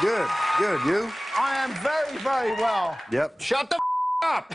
good, good. You? I am very, very well. Yep. Shut the up!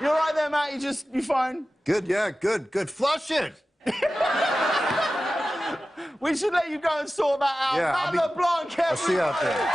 You're right there, Matt? You just, you fine? Good, yeah, good, good. Flush it. We should let you go and sort that out. Yeah, Matt I'll be- LeBlanc, I'll see you out there.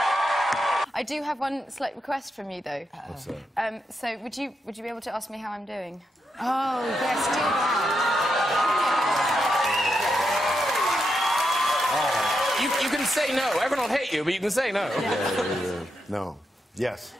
I do have one slight request from you, though. What's that? Um, so, would you would you be able to ask me how I'm doing? Oh, yes, do that. You, you can say no. Everyone will hate you, but you can say no. No. Yes.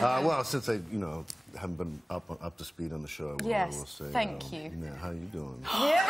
Uh, well, since I, you know, haven't been up up to speed on the show, I will- Yes, I will say. thank um, you. Yeah, how you doing? Yeah.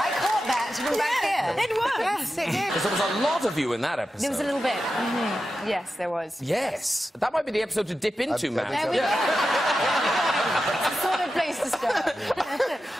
I caught that from back here. It worked. Yes, it did. Because there was a lot of you in that episode. There was a little bit. Mhm. Yes, there was. Yes. That might be the episode to dip into, I- I There we go. it's a sort of place to start.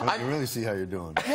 I can really see how you're doing.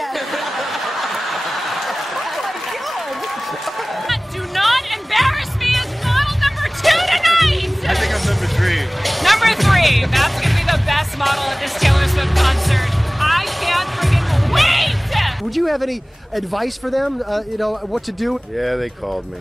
Do not embarrass me as model number two tonight! I think I'm number three. Number three. That's gonna be the best model at this Taylor Swift concert. I can't freaking wait! Would you have any advice for them? Uh, you know what to do? Yeah, they called me.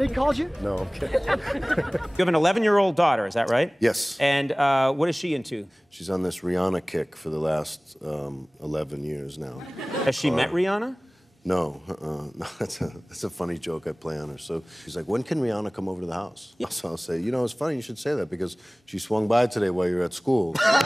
They called you. No, I'm kidding. You have an 11 year old daughter, is that right? Yes. And uh, what is she into? She's on this Rihanna kick for the last um, 11 years now. Has she met Rihanna? No, uh, no, that's a, that's a funny joke I play on her. So she's like, when can Rihanna come over to the house? So I'll say, you know, it's funny you should say that because she swung by today while you were at school. and,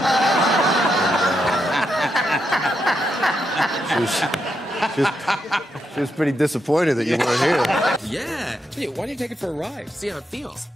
uh, she, was, she, was, she was pretty disappointed that you weren't here. Yeah. Gee, why don't you take it for a ride? See how it feels.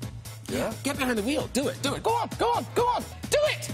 Yeah. Get behind the wheel. Do it. Do it. Go on. Go on. Go on. Do it.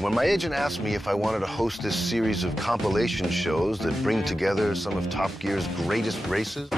When my agent asked me if I wanted to host this series of compilation shows that bring together some of Top Gear's greatest races,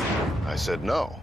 I said no.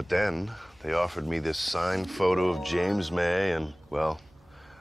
But then they offered me this signed photo of James May, and, well,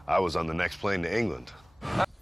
I was on the next plane to England.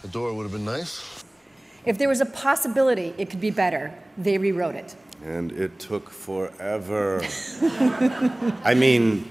The door would have been nice. If there was a possibility it could be better, they rewrote it. And it took forever. I mean,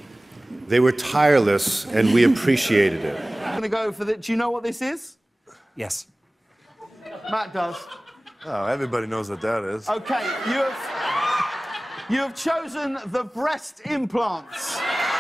they were tireless and we appreciated it. I'm gonna go for the. Do you know what this is? Yes. Matt does. Oh, everybody knows what that is. Okay, you have. You have chosen the breast implants.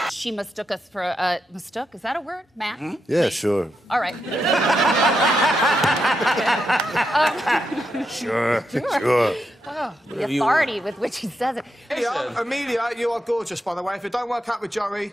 She mistook us for uh, mistook. Is that a word, Matt? Yeah, sure. All right. Sure, sure. Oh, the authority with which he says it. Emilia, Emilia, you are gorgeous, by the way. If it don't work out with Joey,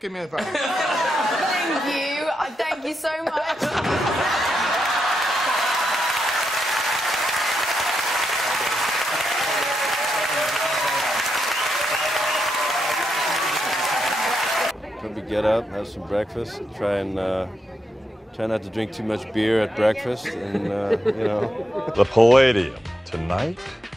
give me a break. Thank you. Uh, Thank you so much. Get up, have some breakfast, try and uh, try not to drink too much beer at breakfast, and uh, you know. The Palladium. Tonight?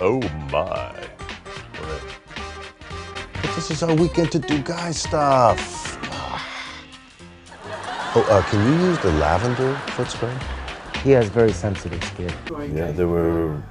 Oh my. But this is our weekend to do guy stuff. Oh, uh, can you use the lavender foot spray? He has very sensitive skin. Yeah, there were,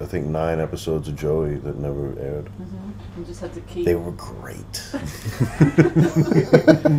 I think, nine episodes of Joey that never aired. Mm-hmm. You just had to keep. They were great.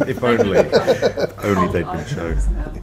if only, only they'd been shown.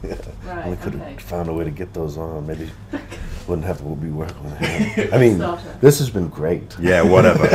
Yeah. we could have found a way to get those on. Maybe wouldn't have to be working with him. I mean, this has been great. Yeah, whatever.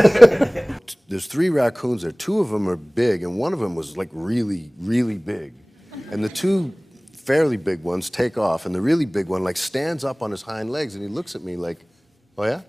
There's three raccoons there. Two of them are big, and one of them was like really, really big. And the two fairly big ones take off, and the really big one like stands up on his hind legs, and he looks at me like, "Oh yeah."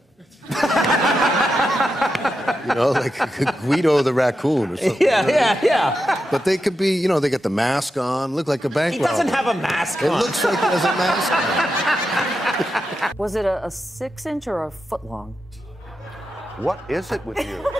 you know, like Guido the raccoon or something. Yeah, yeah, yeah. But they could be, you know, they get the mask on, look like a bank He doesn't robber. have a mask on. It looks like he has a mask on. Was it a, a six inch or a foot long? What is it with you?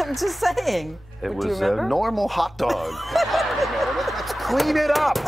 I'm just saying. It Do was remember? a normal hot dog. Let's clean it up.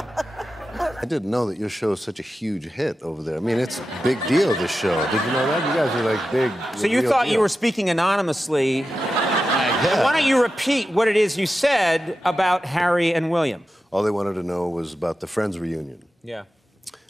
I didn't know that your show is such a huge hit over there. I mean, it's a big deal, this show. Did you know that? You guys are like big. So you thought you were speaking anonymously Why don't you repeat what it is you said about Harry and William? All they wanted to know was about the Friends reunion. Yeah.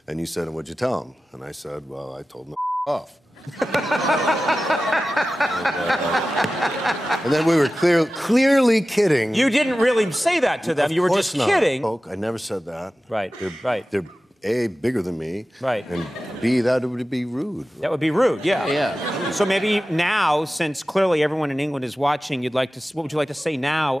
And you said, and what'd you tell them? And I said, well, I told them off. and, uh, then we were clear, clearly kidding. You didn't really say that to them. Of you were just not. kidding. Folk, I never said that. Right, They're, right. They're A, bigger than me. Right. And B, that would be rude. That would be rude, yeah. Yeah. So maybe now, since clearly everyone in England is watching, you'd like to. What would you like to say now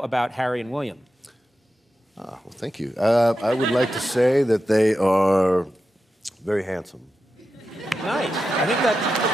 about Harry and William? Ah, well, thank you. Uh, I would like to say that they are very handsome. Nice. I think that.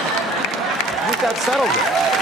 That settled it.